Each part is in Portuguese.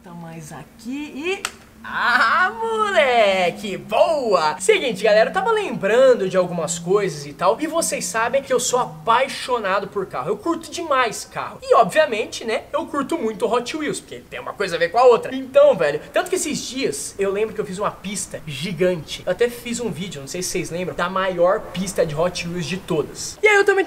Bota mais aqui e... Ah, moleque, boa! Seguinte, galera, eu tava lembrando de algumas coisas e tal, e vocês sabem que eu sou apaixonado por carro. Eu curto demais carro. E, obviamente, né, eu curto muito Hot Wheels, porque tem uma coisa a ver com a outra. Então, velho, tanto que esses dias eu lembro que eu fiz uma pista gigante. Eu até fiz um vídeo, não sei se vocês lembram, da maior pista de Hot Wheels de todas. E aí eu também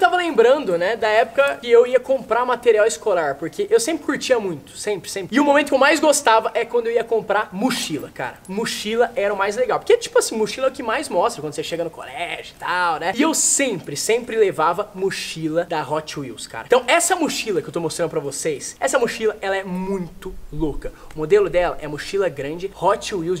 tava lembrando, né, da época que eu ia comprar material escolar, porque eu sempre curtia muito, sempre, sempre. E o momento que eu mais gostava é quando eu ia comprar mochila mochila, cara. Mochila era o mais legal. Porque, tipo assim, mochila é o que mais mostra quando você chega no colégio e tal, né? E eu sempre, sempre levava mochila da Hot Wheels, cara. Então, essa mochila que eu tô mostrando pra vocês, essa mochila, ela é muito louca. O modelo dela é mochila grande Hot Wheels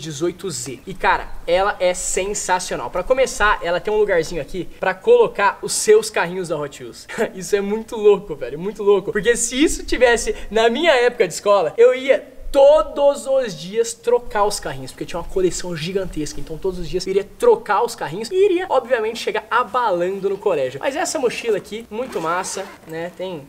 18Z. E, cara, ela é sensacional. Pra começar, ela tem um lugarzinho aqui pra colocar os seus carrinhos da Hot Wheels. isso é muito louco, velho, muito louco. Porque se isso tivesse na minha época de escola, eu ia todos os dias trocar os carrinhos, porque tinha uma coleção gigantesca. Então todos os dias eu iria trocar os carrinhos e iria, obviamente, chegar abalando no colégio. Mas essa mochila aqui, muito massa, né? Tem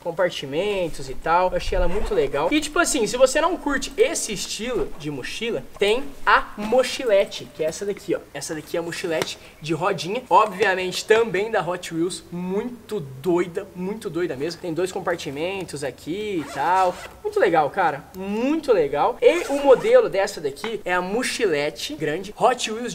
compartimentos e tal. Eu achei ela muito legal. E tipo assim, se você não curte esse estilo de mochila, tem a mochilete, que é essa daqui, ó. Essa daqui é a mochilete de rodinha, obviamente também da Hot Wheels, muito doida, muito doida mesmo. Tem dois compartimentos aqui e tal. Muito legal, cara. Muito legal legal. E o modelo dessa daqui é a mochilete grande Hot Wheels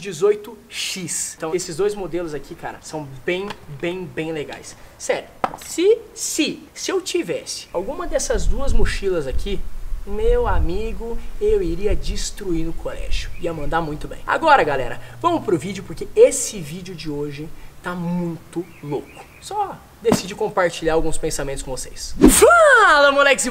18X. Então esses dois modelos aqui, cara, são bem, bem, bem legais. Sério, se, se, se eu tivesse alguma dessas duas mochilas aqui, meu amigo, eu iria destruir no colégio. Ia mandar muito bem. Agora, galera, vamos pro vídeo, porque esse vídeo de hoje tá muito louco. Só decidi compartilhar alguns pensamentos com vocês. Fala, moleques e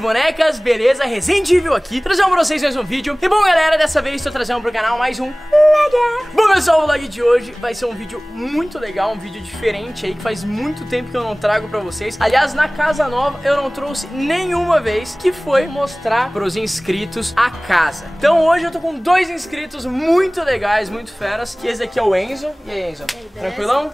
bonecas, beleza? Resendível aqui, trazendo pra vocês mais um vídeo. E bom, galera, dessa vez estou trazendo pro canal mais um Legal. Bom, pessoal, o vlog de hoje vai ser um vídeo muito legal, um vídeo diferente aí, que faz muito tempo que eu não trago pra vocês. Aliás, na casa nova eu não trouxe nenhuma vez, que foi mostrar pros inscritos a casa. Então hoje eu tô com dois inscritos muito legais, muito feras, que esse aqui é o Enzo. E aí, Enzo? Tranquilão?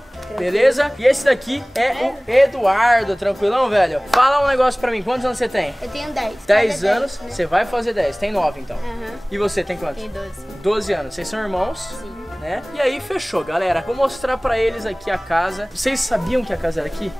Beleza? E esse daqui é o Eduardo, tranquilão, velho? Fala um negócio pra mim, quantos anos você tem? Eu tenho 10. 10 anos? Né? Você vai fazer 10, tem 9 então. Uhum. E você tem quantos? Tem 12. 12 anos. Vocês são irmãos? Sim. Né? E aí, fechou, galera. Vou mostrar pra eles aqui a casa. Vocês sabiam que a casa era aqui?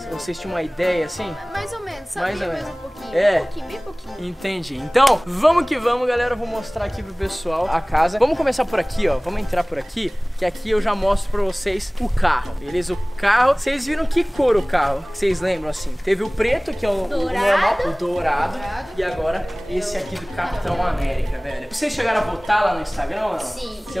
Vocês tinham uma ideia assim? Mais ou menos, sabia mais ou menos. um pouquinho. É. Um pouquinho, bem pouquinho. Entendi. Então, vamos que vamos, galera. Eu vou mostrar aqui pro pessoal a casa. Vamos começar por aqui, ó. Vamos entrar por aqui, que aqui eu já mostro pra vocês o carro, beleza? O carro. Vocês viram que cor o carro? Vocês lembram assim? Teve o preto, que é o, dourado. o normal, o dourado, dourado. E agora esse aqui do Capitão América, velho. Vocês chegaram a votar lá no Instagram ou não? Sim. Você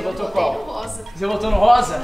votou qual? Você votou no rosa?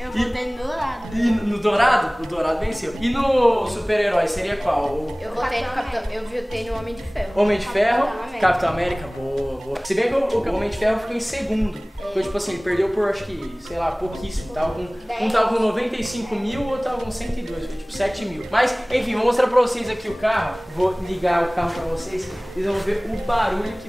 Eu votei no dourado. E no dourado? O dourado venceu. E no super-herói seria qual? O... Eu votei no Capitão. Eu votei no Homem de Ferro. Homem de Ferro, Capitão América. Capitão América, boa, boa. Se bem que o, o Homem de Ferro ficou em segundo. Ficou tipo assim, ele perdeu por acho que, sei lá, pouquíssimo. Tava com, um tava com 95 mil, o outro tava com 102, foi tipo 7 mil. Mas, enfim, vou mostrar pra vocês aqui o carro. Vou ligar o carro pra vocês. Vocês vão ver o barulho que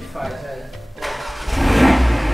faz, velho.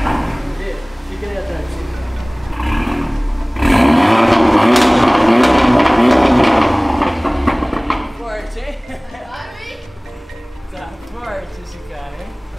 Vamos ver? Fica ali atrás.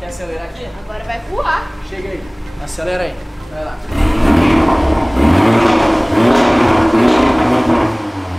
Quer acelerar aqui? Agora vai voar. Chega aí. Acelera aí. Vai lá.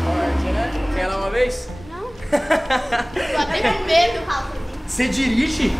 Forte, né? Quer lá uma vez? Não. Tô até com medo, Rafa. Você dirige?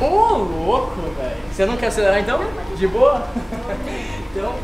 Ô, louco, velho. Você não quer acelerar então? De boa? então,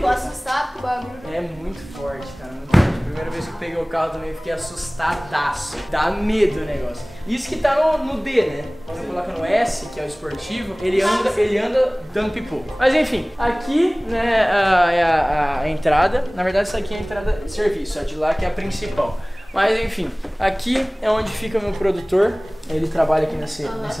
Vou assustar com o bagulho. é muito forte, cara. Muito forte. Primeira vez que eu peguei o carro também fiquei assustadaço. Dá medo o negócio. Isso que tá no, no D, né? Quando você coloca no S, que é o esportivo, ele anda, ele anda dando pipoco. Mas enfim, aqui né, a- é a, a entrada. Na verdade, essa aqui é a entrada de serviço, a de lá que é a principal. Mas enfim, aqui é onde fica meu produtor. Ele trabalha aqui nesse, nesse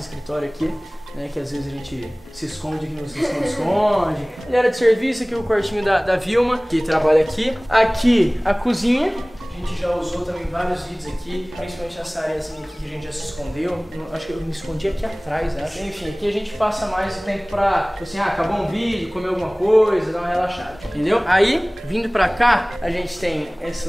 escritório aqui. Né, que às vezes a gente se esconde aqui no se esconde, esconde. Ele era de serviço, aqui o quartinho da, da Vilma, que trabalha aqui. Aqui a cozinha, gente já usou também vários vídeos aqui, principalmente nessa areazinha aqui que a gente já se escondeu. Eu Acho que eu me escondi aqui atrás, né? Enfim, aqui a gente passa mais o tempo pra, tipo assim, ah, acabou um vídeo, comer alguma coisa, dar uma relaxada, entendeu? Aí, vindo pra cá, a gente tem esse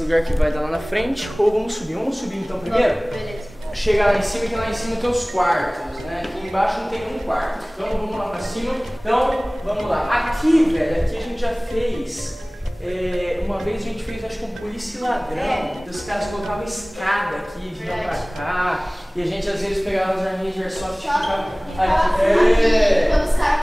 lugar que vai dar lá na frente, ou vamos subir. Vamos subir então primeiro? Beleza. chegar lá em cima, que lá em cima tem os quartos, né? né? Aqui embaixo não tem um quarto. Então vamos lá pra cima. Então, vamos lá. Aqui, velho, aqui a gente já fez. É, uma vez a gente fez, acho que um polícia ladrão. É. Os caras colocavam escada aqui, vinham pra cá. E a gente às vezes pegava as arminhas de airsoft e ficava aqui, É. Quando os caras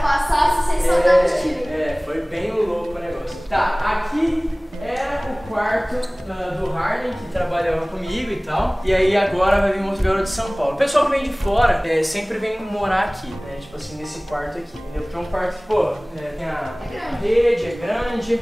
passassem, vocês só davam os tiros. É, é, foi bem louco o negócio. Tá, aqui era o quarto ah, do Harley, que trabalhava comigo e tal. E aí agora vai vir um outro garoto de São Paulo. O pessoal que vem de fora é, sempre vem morar aqui, né? Tipo assim, nesse quarto aqui, entendeu? Porque é um quarto que, pô, é, tem a, É a rede, é grande,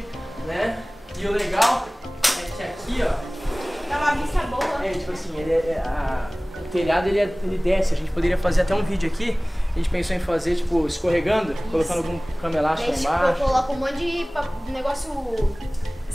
né? E o legal é que aqui, ó, Dá uma vista boa. é, tipo assim, ele é, é- a- o telhado ele, é- ele desce. A gente poderia fazer até um vídeo aqui. A gente pensou em fazer, tipo, escorregando, colocando algum cama elástico lá tipo, embaixo. coloco um monte de negócio.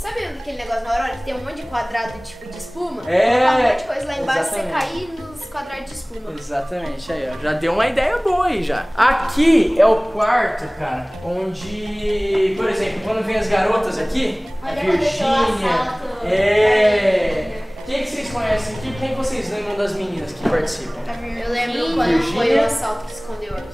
Sabe aquele negócio na Aurora que tem um monte de quadrado tipo de espuma? É, um monte de coisa lá embaixo e você cair nos quadrados de espuma. Exatamente, aí ó, já deu uma ideia boa aí já. Aqui é o quarto, cara, onde, por exemplo, quando vem as garotas aqui, a Olha eu Virgínia, assalto. é... Quem que vocês conhecem aqui? Quem que vocês lembram das meninas que participam? Eu lembro quando foi o assalto que escondeu aqui.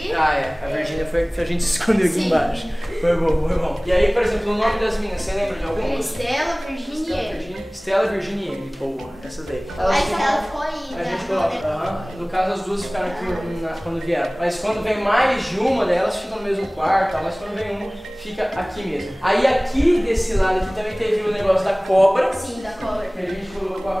Ah, é. A Virgínia foi que a gente se escondeu aqui Sim. embaixo. Foi bom, foi bom. E aí, por exemplo, o nome das meninas, você lembra de alguma? Estela, Virgínia e Stella, Virginia e. Boa, essa daí. A Estela ficou aí, A né? gente coloca, aham. no caso as duas ficaram aqui na- quando vieram. Mas quando vem mais de uma delas, fica no mesmo quarto, mas quando vem uma, fica aqui mesmo. Aí aqui desse lado aqui também teve o negócio da cobra, Sim, da cobra. que a gente colocou a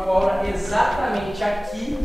cobra exatamente aqui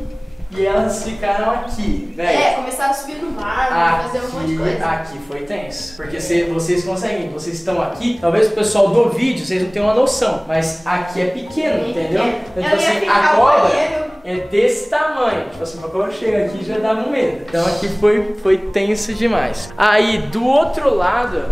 e elas ficaram aqui, velho. É, começaram a subir no mar, fazer um monte de Aqui, coisa. aqui foi tenso. Porque se, vocês conseguem, vocês estão aqui, talvez o pessoal do vídeo, vocês não tenham uma noção, mas aqui é pequeno, Bem entendeu? pequeno. Então, tipo assim, a cobra banheiro. é desse tamanho. Tipo assim, cobra chega aqui já dá um medo. Então aqui foi, foi tenso demais. Aí do outro lado,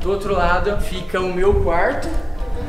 do outro lado fica o meu quarto.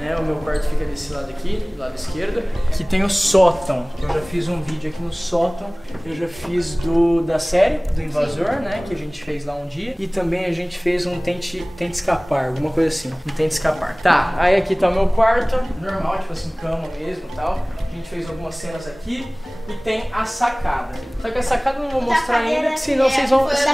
Né, o meu quarto fica desse lado aqui, do lado esquerdo, que tem o sótão. Eu já fiz um vídeo aqui no sótão. Eu já fiz do da série do invasor, né, que a gente fez lá um dia, e também a gente fez um tente tente escapar, alguma coisa assim, um tente escapar. Tá, aí aqui tá o meu quarto, normal, tipo assim, cama mesmo, e tal. A gente fez algumas cenas aqui e tem a sacada. Só que a sacada eu não vou mostrar ainda, porque senão é, vocês vão Foi da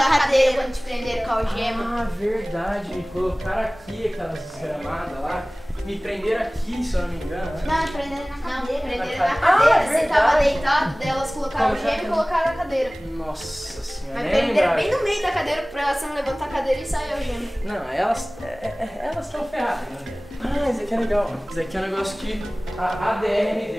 cadeira quando te prenderam com a algema. ah, verdade. Me colocaram aqui aquelas desgramadas lá. Me prenderam aqui, se eu não me engano. Não, prenderam na cadeira. Prenderam Na cadeira. Ah, Você verdade. tava deitado, daí elas colocaram o gema e colocaram na cadeira. Nossa senhora. Mas prenderam bem no meio da cadeira pra você não levantar a cadeira e sair o gema. Não, elas é, é, elas estão ferradas. Né? Ah, isso aqui é legal. Isso aqui é um negócio que a ADR me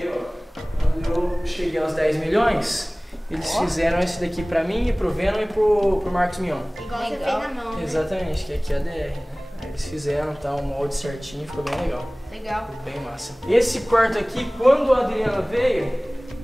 deu. ó. Quando eu cheguei aos 10 milhões, eles fizeram esse daqui pra mim e pro Venom e pro, pro Marcos Mion. Igual você fez na mão. né? Exatamente, que aqui é a ADR, né? Eles fizeram tá, um molde certinho, ficou bem legal. Legal. Ficou bem massa. Esse quarto aqui, quando a Adriana veio,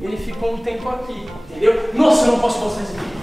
ele ficou um tempo aqui, entendeu? Nossa, eu não posso mostrar isso aqui.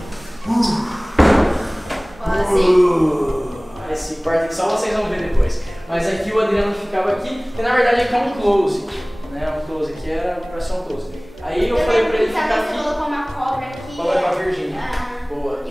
Assim. Uh, esse quarto aqui só vocês vão ver depois. Mas aqui o Adriano ficava aqui, e na verdade aqui é um close. Né? Um close aqui era pra ser um close. Aí eu, falei pra ele que ficar também você aqui. colocou uma cobra aqui. Coloca com a Virgínia. Ah.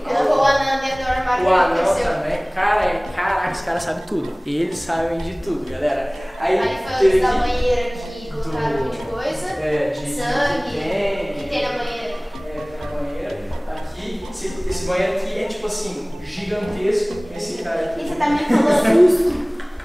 E colocou o anão dentro do armário O anão também. Cara, é- caraca, os caras sabem tudo. Eles sabem de tudo, galera. Aí, Aí foi teve da banheira que colocaram um monte de coisa. É, de Sangue. de que tem na banheira. É, tem na banheira. Aqui, esse, esse banheiro aqui é tipo assim, gigantesco. Esse cara aqui. E você também falou susto.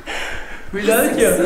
Cuidado aqui, ó.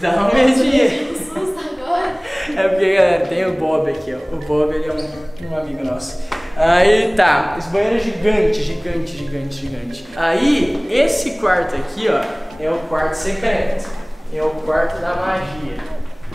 Dá uma medinha. Um susto agora. É porque, galera, tem o Bob aqui, ó. O Bob, ele é um, um amigo nosso. Aí tá, esse banheiro é gigante, gigante, gigante, gigante. Aí, esse quarto aqui, ó, é o quarto secreto. É o quarto da magia.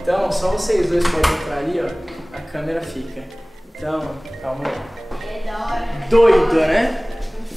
Então, só vocês dois podem entrar ali, ó. A câmera fica. Então, calma aí. É da hora. Doido, né?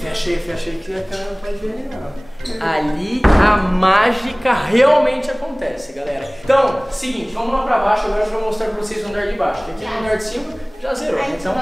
Fechei, fechei que a câmera não pode ver ali não. Ali a mágica realmente acontece, galera. Então, seguinte, vamos lá pra baixo agora pra mostrar pra vocês o andar de baixo. Aqui no andar de cima já zerou. Então,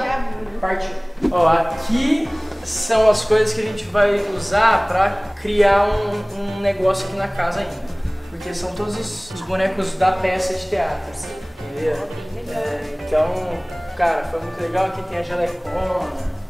partiu. Ó, aqui são as coisas que a gente vai usar pra criar um, um negócio aqui na casa ainda. Porque são todos os, os bonecos da peça de teatro. Entendeu? É, então, cara, foi muito legal. Aqui tem a gelecona,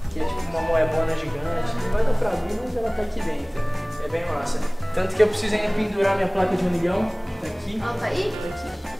que é tipo uma moebona gigante. Não vai dar pra ver, mas ela tá aqui dentro. É bem massa. Tanto que eu preciso ainda pendurar minha placa de um milhão. Tá aqui. Ó, tá aí? Tá aqui.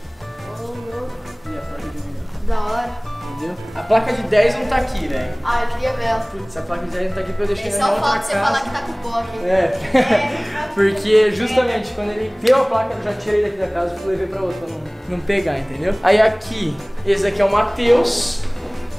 Ô, louco. E a placa de um milhão. Da hora. Entendeu? A placa de 10 não tá aqui, velho. Ah, eu queria ver ela. Putz, a placa de 10 não tá aqui porque eu deixei É na só outra fato de você casa. falar que tá com POC. É, porque justamente quando ele deu a placa, eu já tirei daqui da casa e levei pra outra pra não, não pegar, entendeu? Aí aqui, esse daqui é o Matheus,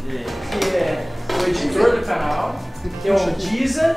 que é o editor do canal, que é o Diza,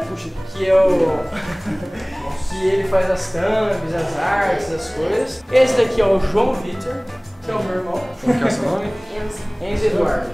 que é o. que ele faz as thumbs, as artes, as coisas. Esse daqui é o João Vitor, que é o meu irmão. Como que é o seu nome? Enzo Eduardo.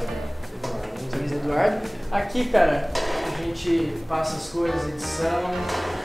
Enzo Eduardo. Aqui, cara, a gente passa as coisas, edição,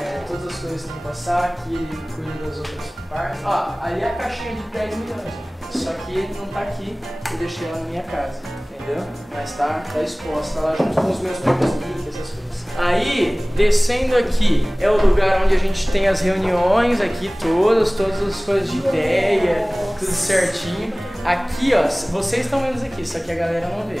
é, todas as coisas que tem que passar, aqui ele cuida das outras partes. Ó, ali é a caixinha de 10 milhões. Só que não tá aqui, eu deixei ela na minha casa, entendeu? Mas tá, tá exposta lá junto com os meus próprios links, essas coisas. Aí, descendo aqui, é o lugar onde a gente tem as reuniões aqui todas, todas as coisas de ideia, tudo certinho. Aqui, ó, vocês estão vendo isso aqui, só que a galera não vê.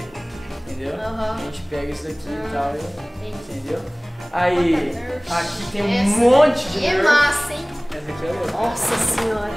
Entendeu? Aham. A gente pega isso daqui e tal, e- Entendi. entendeu? Aí, aqui tem um Essa monte de nerf. massa, hein? Essa aqui é louca. Nossa senhora.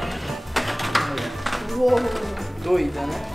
Uou. Doida, né?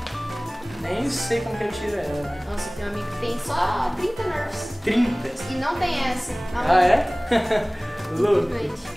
Nem sei como que atira ela. Nossa, tem um amigo que tem só 30 nerfs. 30. E não tem essa. Não, Ah, é? Louco.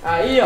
Aí, ó.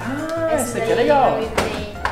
Ah, Essa essa aqui é legal.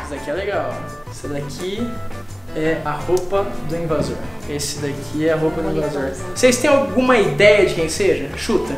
Essa daqui é legal. Essa daqui é a roupa do invasor. Esse daqui é a roupa do invasor. Vocês têm alguma ideia de quem seja? Chuta.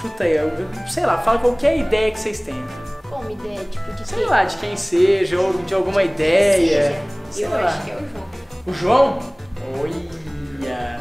Chuta aí. eu- Sei lá, fala qualquer ideia que vocês tenham. Como ideia, tipo, de Sei quê? lá, de quem seja, ou de alguma ideia. Seja. Sei Eu lá. acho que é o João. O João? Olha!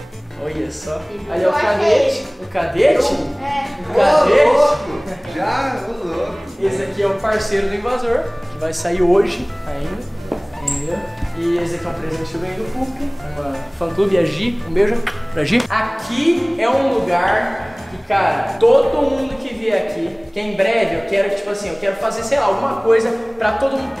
Olha só. Ali é o é cadete. O cadete? É. O cadete. louco! Já, ô louco! Esse aqui é o parceiro do invasor, que vai sair hoje ainda. Entendeu? E esse aqui é um presente que eu ganhei do PUC, uma fã-clube, a Gi. Um beijo pra Gi. Aqui é um lugar que, cara, todo mundo que vier aqui, que em breve eu quero, que, tipo assim, eu quero fazer, sei lá, alguma coisa pra todo mundo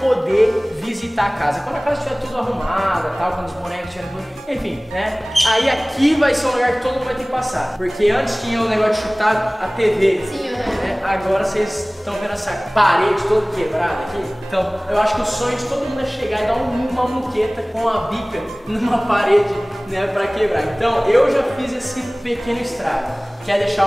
poder visitar a casa. Quando a casa estiver tudo arrumada, tal, quando os bonecos estiverem tudo, enfim, né? Aí aqui vai ser um lugar que todo mundo vai ter que passar. Porque antes tinha o negócio de chutar a TV. Sim, eu? Agora vocês estão vendo essa parede toda quebrada aqui. Então, eu acho que o sonho de todo mundo é chegar e dar um- uma muqueta com a bica numa parede, né, pra quebrar. Então, eu já fiz esse pequeno estrago. Quer deixar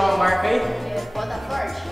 uma marca aí? É foda forte.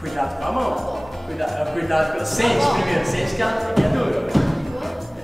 Cuidado com a mão. Cuidado, cuidado com a... Sente primeiro, sente que ela é dura.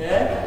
É?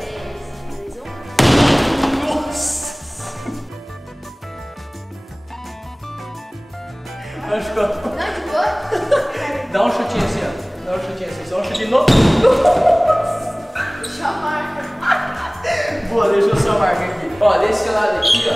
Acho que... Não, de boa. Dá um chutinho assim, ó. Dá um chutinho assim. Só um chutinho no... Deixa a marca. Boa, deixa eu só marca aqui. Ó, desse lado aqui, ó,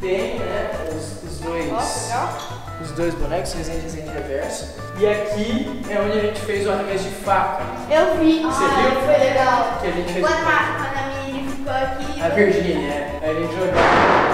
tem, né, os, os dois. Ó. Os dois bonecos, Resident Resident Reverso. E aqui é onde a gente fez o arremesso de faca. Eu vi. Você ah, viu? Foi legal. Que a gente fez. Quando a, quando a menina ficou aqui. A Virgínia, é. Aí a gente jogou.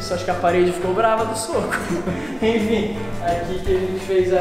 Nossa, acho que a parede ficou brava do soco. Enfim, aqui que a gente fez a,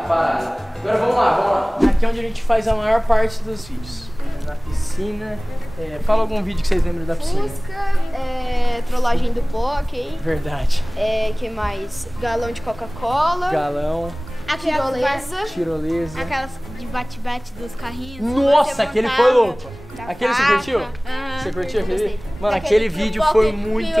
a parada. Agora vamos lá, vamos lá. Aqui é onde a gente faz a maior parte dos vídeos. Na piscina. É, fala algum vídeo que vocês lembram da piscina. Música, é, trollagem do POC, Verdade. é, que mais? Galão de Coca-Cola, Galão, aquela tirolesa, tirolesa. aquelas de bate-bate dos carrinhos. Nossa, aquele foi louco. a Aquele você faca. curtiu? Aham, Você curtiu aquele? Mano, aquele vídeo foi muito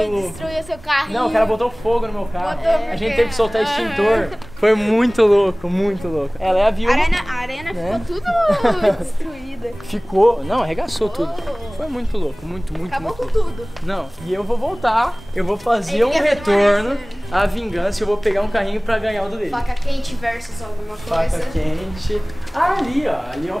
louco. destruiu seu carrinho. Não, o cara botou fogo no meu carro. Botou a gente teve que soltar Aham. extintor. Foi muito louco, muito louco. Ela é a A viúva. arena, a arena Né? ficou tudo destruída. Ficou. Não, arregaçou tudo. Foi muito louco, muito, muito, Acabou muito. com tudo. Não, e eu vou voltar. Eu vou fazer um retorno uma à vingança. Eu vou pegar um carrinho pra ganhar o do dele. Faca quente versus alguma Faca coisa. quente. Ah, ali, ó. Ali é o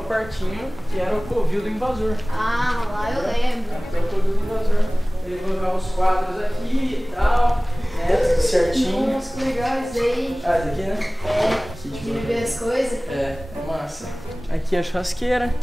quartinho que era o covil do invasor. Ah, lá eu lembro. Aqui é o covil do invasor. Ele colocar os quadros aqui e tal. Né? Tudo certinho. Nossa, que legal isso aí. Ah, esse aqui, né? É, Aqui, de ver as coisas. É, é massa. Aqui a churrasqueira.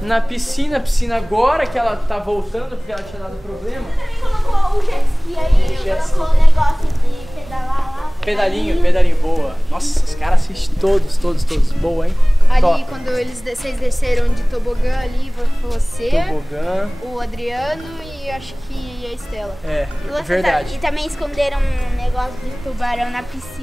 Na piscina, a piscina agora que ela tá voltando porque ela tinha dado problema. Colocou o jet ski aí, Jet ski. colocou o negócio de pedalar lá. Pedalinho, pedalinho boa. Nossa, os caras assistem todos, todos, todos. Boa, hein? Ali, Top. quando eles, vocês desceram de tobogã ali, foi você, Tobogã. o Adriano e acho que a Estela. É, E verdade. tá- e também esconderam um negócio de tubarão na piscina.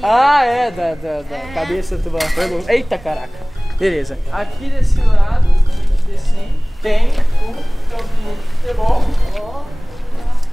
Ah, é, da, da, da cabeça do tubarão. Foi louco. Eita, caraca. Beleza. Aqui desse lado, a gente descendo, tem o campinho de futebol.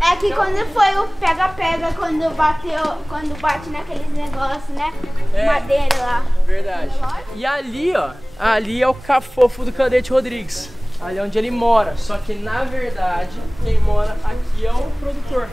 É que quando foi o pega-pega, quando bateu, quando bate naqueles negócios, né? É. Madeira lá. Verdade. E ali, ó, ali é o cafofo do Cadete Rodrigues. Ali é onde ele mora. Só que na verdade, quem mora aqui é o produtor.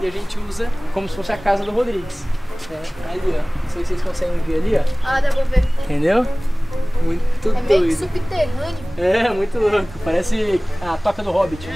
E a gente usa como se fosse a casa do Rodrigues. É, ali, ó. Não sei se vocês conseguem ver ali, ó. Ah, dá pra ver. Entendeu? Muito É meio que doido. subterrâneo. É, muito louco. Parece a toca do Hobbit.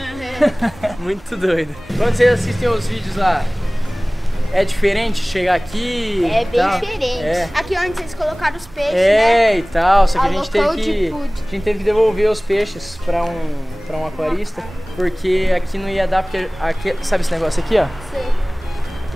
muito doido. Quando vocês assistem os vídeos lá, é diferente chegar aqui? É bem tal? diferente. É. Aqui onde vocês colocaram os peixes, né? É, e tal, só que a A gente teve que a gente teve que devolver os peixes pra um para um aquarista, porque aqui não ia dar porque aqui, sabe esse negócio aqui, ó? Sei.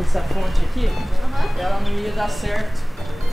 Essa fonte aqui, ela não ia dar certo.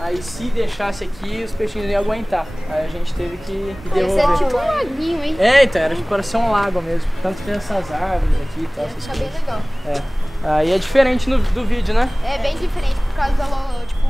Aí se deixasse aqui, os peixinhos não iam aguentar. Aí a gente teve que, é devolver. tipo um laguinho, hein? É, então, era tipo, parecia um lago mesmo. Tanto que tem essas árvores aqui e tal, essas Tá bem legal. É. Aí é diferente no, do vídeo, né? É bem diferente por causa do, tipo,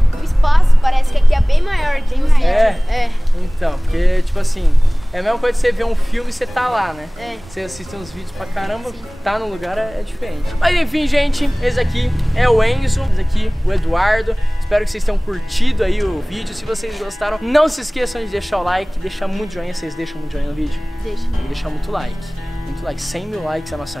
o espaço parece que aqui é bem maior que os vídeos. É. É. Então, porque, tipo assim, é a mesma coisa de você ver um filme e você tá lá, né? É. Você assiste uns vídeos pra caramba, tá no lugar é, é diferente. Mas enfim, gente, esse aqui é o Enzo, esse aqui o Eduardo. Espero que vocês tenham curtido aí o vídeo. Se vocês gostaram, não se esqueçam de deixar o like, deixar muito joinha. Vocês deixam muito joinha no vídeo? Deixa. Tem que deixar muito like. Muito like. 100 mil likes é a nossa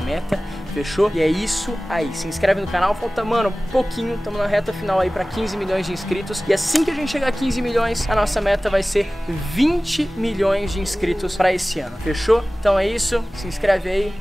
meta. Fechou? E é isso aí. Se inscreve no canal. Falta, mano, pouquinho. Estamos na reta final aí pra 15 milhões de inscritos. E assim que a gente chegar a 15 milhões, a nossa meta vai ser 20 milhões de inscritos pra esse ano. Fechou? Então é isso. Se inscreve aí.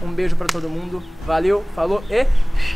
Um beijo pra todo mundo. Valeu, falou e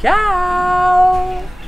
tchau!